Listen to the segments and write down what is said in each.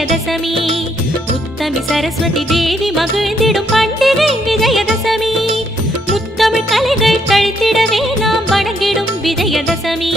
விஜயதசமி. முத்தமி சரஸ்வதி தேவி மகிழ்ந்திடும் பண்டிகை விஜயதசமி. முத்தமிழ் கலைகள் தழுத்திடவே நாம் வணங்கிடும் விஜயதசமி.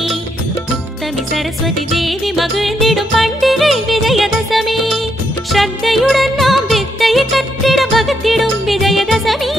முத்தமி சரஸ்வதி தேவி மகிழ்ந்திடும் பண்டிகை விஜயதசமி. ஸ்ரத்தையுடன் நாம் வித்தையை கற்றிட பகத்திடும் விஜயதசமி.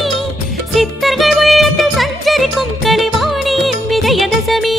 சித்தர்கள் உள்ளத்தில் சஞ்சரிக்கும் கலைவாணியின் விஜயதசமி.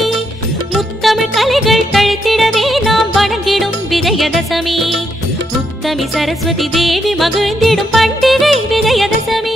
முத்தமிழ் கலைகள் தழுத்திடவே நாம் வணங்கிடும் விஜயதசமி. உத்தமி சரஸ்வதி தேவி மகிழ்ந்திடும் பண்டிகை விஜயதசமி.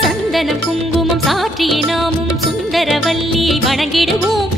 சந்தனம் குங்குமம் சாற்றிய நாமும் சுந்தரவல்லியை வணங்கிடுவோம்.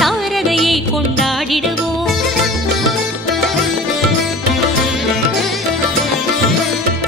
சாரதையை கொண்டாடிடுவோம்.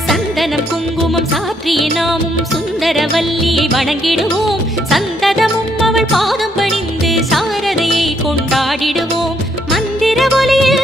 சந்தனம் குங்குமம் சாற்றிய நாமும் சுந்தரவல்லியை வணங்கிடுவோம். சந்ததமும் அவள் பாதம் பணிந்து சாரதையை கொண்டாடிடுவோம். மந்திர ஒலியில்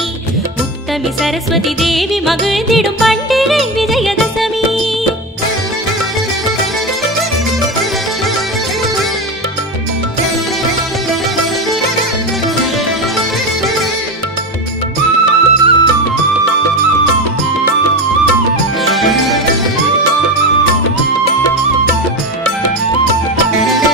விஜயதசமி உத்தமி சரஸ்வதி தேவி மகிழ்ந்திடும் பண்டிகை விஜயதசமி.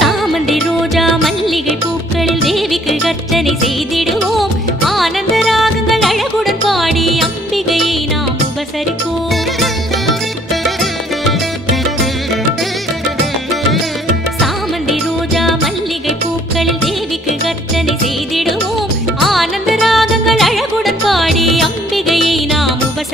சாமந்தி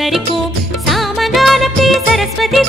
సరిపో సామగాన సరస్వతి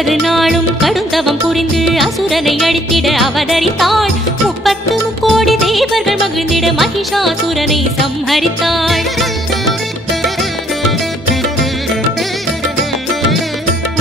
முப்பது நாளும் கடுந்தவம் புரிந்து அசுரனை அழித்திட அவதரித்தாள். முப்பத்து முக்கோடி தேவர்கள் மகிழ்ந்திட மகிஷாசுரனை சம்ஹரித்தாள்.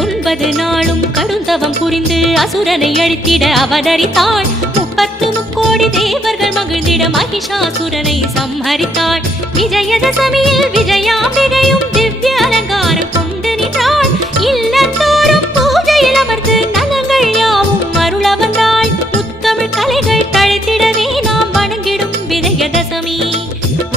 ஒன்பது நாளும் கடுந்தவம் புரிந்து அசுரனை அழித்திட அவதரித்தாள். முப்பத்து முக்கோடி தேவர்கள் மகிழ்ந்திட மகிஷாசுரனை சம்ஹரித்தாள். விஜயதசமியில் விஜயாம்பிகையும்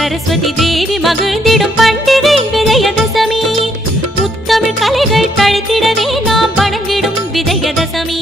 சரஸ்வதி தேவி மகிழ்ந்திடும் பண்டிகை விஜயதசமி. முத்தமிழ் கலைகள் தழுத்திடவே நாம் வணங்கிடும் விஜயதசமி.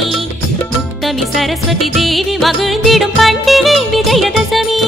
முத்தமி சரஸ்வதி தேவி மகிழ்ந்திடும் பண்டிகை விஜயதசமி.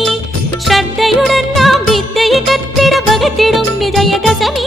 ஸ்ரத்தையுடன் நாம் வித்தையை கத்திட பகத்திடும் விஜயதசமி.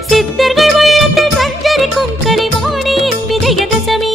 சித்தர்கள் உள்ளத்தில் சஞ்சரிக்கும் கலைவாணியின் விஜயதசமி.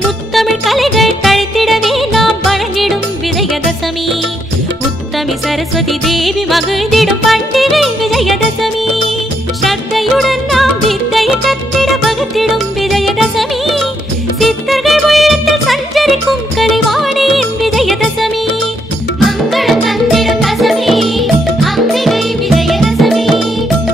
முத்தமிழ் கலைகள் தழுத்திடவே நாம் வணங்கிடும் விஜயதசமி. உத்தமி சரஸ்வதி தேவி மகிழ்ந்திடும் பண்டிகை விஜயதசமி. ஸ்ரத்தையுடன்